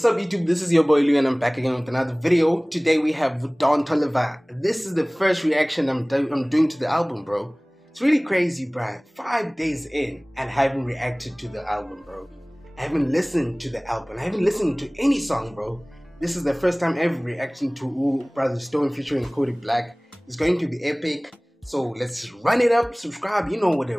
What's up YouTube, this is your boy Lou and I'm back again with another video. Today we have Don Toliver. This is the first reaction I'm, do I'm doing to the album, bro. It's really crazy, bro. Five days in and I haven't reacted to the album, bro. I haven't listened to the album. I haven't listened to any song, bro. This is the first time ever reacting to Ooh, Brother Stone featuring Kodak Black. It's going to be epic. So let's run it up, subscribe. You know what the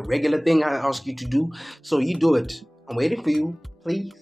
regular thing I ask you to do. So you do it. I'm waiting for you, please.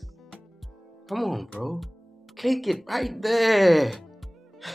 Come on, bro. Click it right there.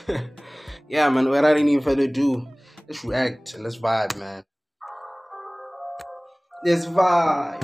yeah, man, without any further ado, let's react and let's vibe, man. Let's vibe.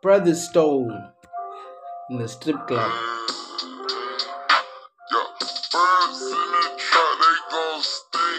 Brother Stone in the strip club.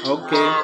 Okay.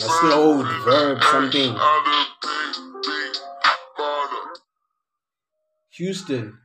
Let's load verb something. Houston.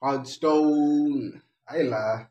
Hot Stone. I lie.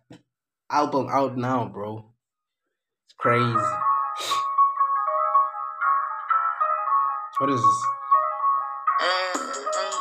Album out now, bro. It's crazy. What is this? Mm-hmm.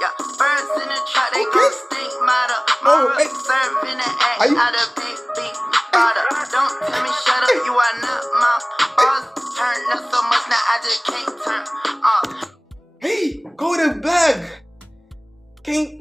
Yeah, birds in the trap, they gon' stink matter. Oh, hey. serving the act out of big, big butter. Don't tell me shut up, you are not my boss. Turn up so much now I just can't turn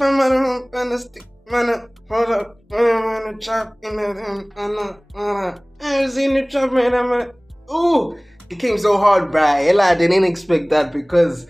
Own on the stick. Man, hold up. Man, the chop in the man, man. I seen the chop, man. I'm Ooh, it came so hard, bruh. Ella, I didn't expect that because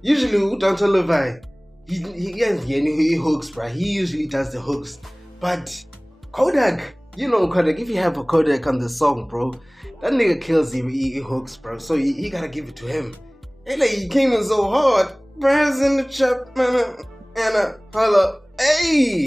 usually Don Levi, he he has yeah, he hooks, bruh. He usually does the hooks, but Kodak, you know Kodak. If you have a Kodak on the song, bro, that nigga kills him. He, he hooks, bro. So you, you gotta give it to him. Like, he came in so hard. Brands in the trap, man. And uh, a holla. Hey!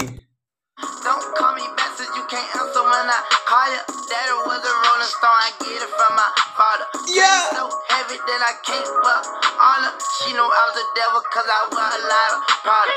Don't call me back message, you can't answer when I call you. Daddy was a rolling stone, I get it from my father. Yeah! So heavy that I can't but honor. She know I was a devil cause I wear a lot of Prada.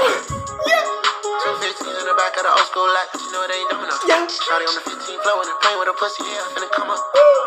Yeah! Two 15s in the back of the old school like, you know it ain't dumb enough. Yeah! Shawty on the 15 floor and playing with a pussy, yeah, I'm finna come up.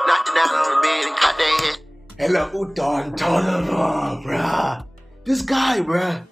Knocked it down on the bed and caught their head. Hello, Don Toliver, bruh. This guy, bruh.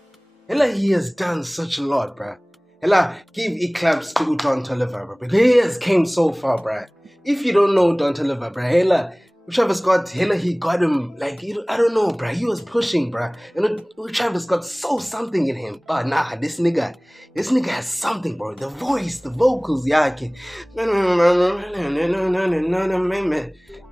Hella, he has done such a lot, bruh. Hella, give e claps to Don Toliver, bruh. Because he has came so far, bruh. If you don't know Don Toliver, bruh, Hella, Travis Scott, Hella, he got him, like, I don't know, bruh. He was pushing, bruh. And Travis Scott saw something in him. But nah, this nigga, this nigga has something, bro. The voice, the vocals, yeah, I can.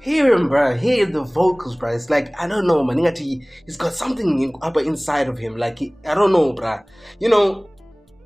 Hear him, bro. Hear the vocals, bro. It's like I don't know, man. He's got something in, upper inside of him. Like I don't know, bro. You know,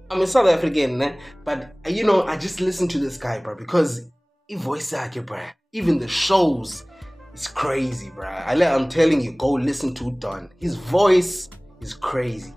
I'm in South African, eh? but you know, I just listen to this guy, bro, because he voice actor, bro. Even the shows, it's crazy, bro. I I'm telling you, go listen to Don. His voice is crazy.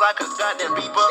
Got my Glocky clip to the hip just like a goddamn beeper.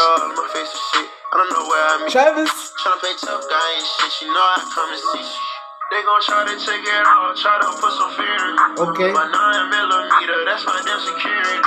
All in my face and shit. I don't know where I mean. Travis. Tryna play tough guy and shit. You know I come and see shit. They gon' try to take it all, try to put some fear in Okay. My 9 millimeter, that's my damn security.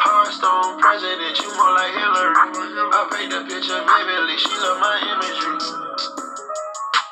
Hardstone president, you more like Hillary. I paint the picture vividly, she love my imagery.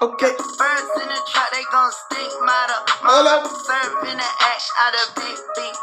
Okay. Birds in the trap, they gon' stink. Hold up. Serving the act out of big, big.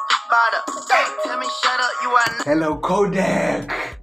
Don't tell me shut up, you are not. Hello, Kodak.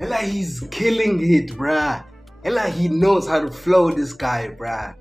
Ella, he's killing it, bruh. Ella, he knows how to flow this guy, bruh.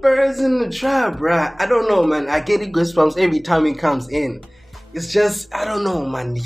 Birds in the trap, bruh. I don't know, man. I get it goosebumps every time he comes in. It's just, I don't know, man.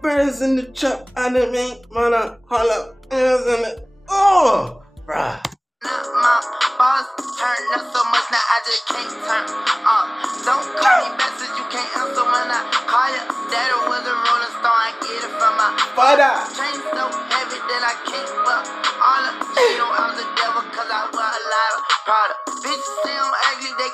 Birds in the trap, I don't make man, holla. Birds in the, oh, bruh. My boss turned up so much now I just can't turn up. Don't call me message, you can't answer when I call you. Daddy was a rolling stone, I get it from my father. Chain so heavy that I can't but all of you know I was a devil cause I wear a lot of Prada. Bitches say I'm ugly, they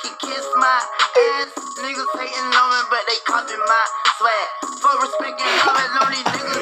can kiss my ass. Niggas hating on me, but they copy my swag. For respect and love, these niggas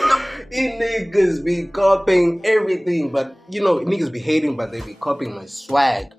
Niggas be copying everything, but you know, niggas be hating, but they be copying my swag.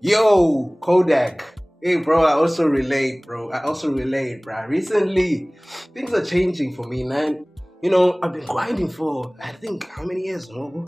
Yo, Kodak. Hey, bro, I also relate, bro. I also relate, bro. Recently, things are changing for me, man. You know, I've been grinding for, I think, how many years, no?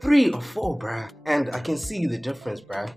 Three or four, bruh. And I can see the difference, bruh.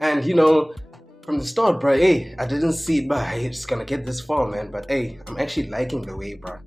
And you know, from the start, bro, hey, I didn't see it, but it's gonna get this far, man. But hey, I'm actually liking the way, bro.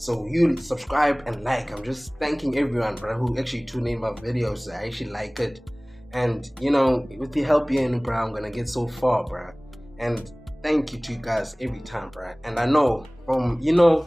So you subscribe and like. I'm just thanking everyone, bro, who actually tune in my videos. I actually like it. And you know, with the help you in, bro, I'm gonna get so far, bro. And thank you to you guys every time, bro. And I know from you know,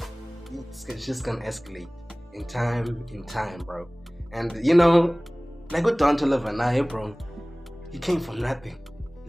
it's just gonna escalate in time, in time, bro. And you know, like with Toliver now, bro, he came from nothing.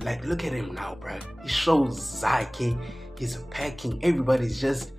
Like, look at him now, bro. He shows Zaki, he's packing, everybody's just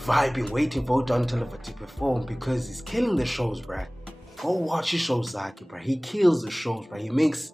vibing, waiting for Don Toliver to perform because he's killing the shows, bruh. Go watch his shows, Zaki, bruh. He kills the shows, bruh. He makes,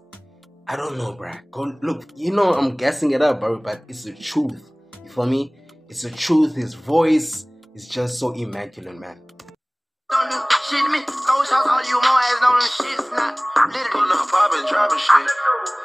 I don't know, bruh. Go look, you know, I'm guessing it up, bro, but it's the truth. You feel me? It's the truth. His voice is just so immaculate, man. Don't do shit to me. Throw shots on you, more ass on them shits. Not literally. Pull up, poppin', dropping shit.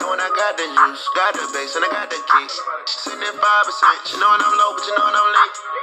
When I got the juice, got the bass, and I got the kick. Sitting at 5%. You know I'm low, but you know I'm late.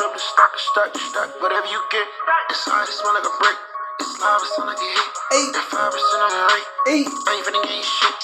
Double, triple, stack, stack, stack, whatever you get. It's hard, it smell like a brick. It's live, it sound like a hit. Eight. That 5% on the rate. Hey, I ain't finna get you shit.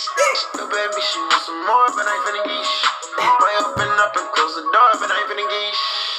Your baby, she wants some more, but I ain't finna get you shit. Might open up and close the door, but I ain't finna get you shit.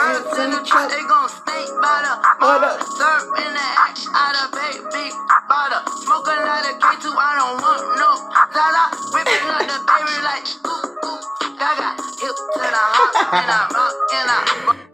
Birds in the truck, they gon' stink by the mother. Surf in the act, out of baby butter. Smoke a lot of K2, I don't want no Zala. Ripping up the baby like ooh, ooh. Gaga. Hip to the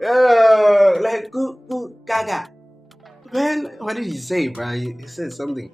uh, like goo goo gaga. Man, what did he say, bro? He, said something.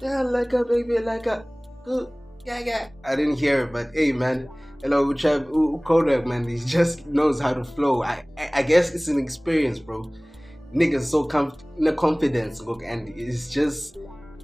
Yeah, like a baby, like a goo gaga. I didn't hear it, but hey, man. Hello, Chab Kodak, man. He just knows how to flow. I, I, I guess it's an experience, bro. Niggas so comf- no confidence, look, and it's just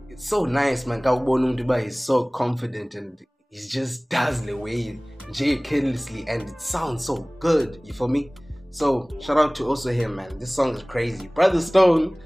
it's so nice, man. Umuntu uba he's so confident and he's just dazzling the way Jay carelessly and it sounds so good. You feel me? So shout out to also him, man. This song is crazy. Brother Stone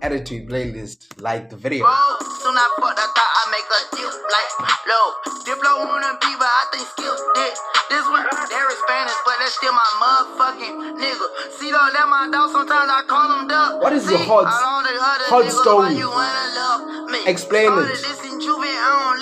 added to your playlist. Like the video. Oh, soon I fucked, I thought I make a dip like low. Diplo wanna be, but I think skill did. This one, they're Spanish, but that's still my motherfucking nigga. See though, that my dog, sometimes I call him duck. What is the See, hot- the other hot stone? you wanna love me? Explain Started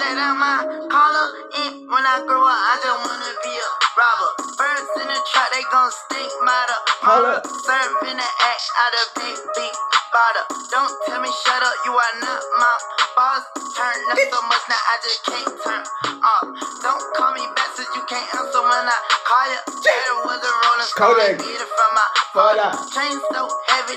it. This in Juvie, I don't out my collar in. When I grow up, I just wanna be a robber. Birds in the trap, they gon' stink, matter. Holla. Serve in the act out of big, big bottle. Don't tell me shut up, you are not my boss. Turn up so much now I just can't turn off. Don't call me back since you can't answer when I call you. That was a rolling stone, get it from my Father. Chain so heavy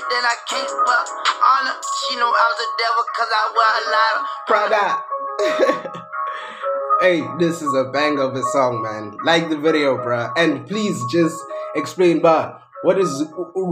that I can't fuck all. She knew I was a devil cause I wear a lot of Prada. hey, this is a bang of a song, man. Like the video, bruh. And please just explain, bruh, what is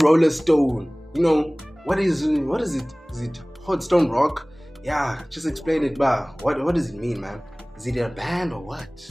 Roller Stone? You know, what is what is it? Is it Hot Stone Rock? Yeah, just explain it, bruh. What what does it mean, man? Is it a band or what?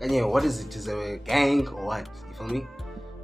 And yeah, what is it? Is it a gang or what? You feel me?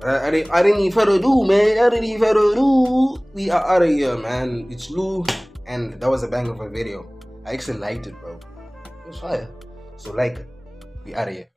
I, I, didn't- didn't even further do, man. I didn't even do. We are out of here, man. It's Lou, and that was a bang of a video. I actually liked it, bro. It was fire. So like, we out of here.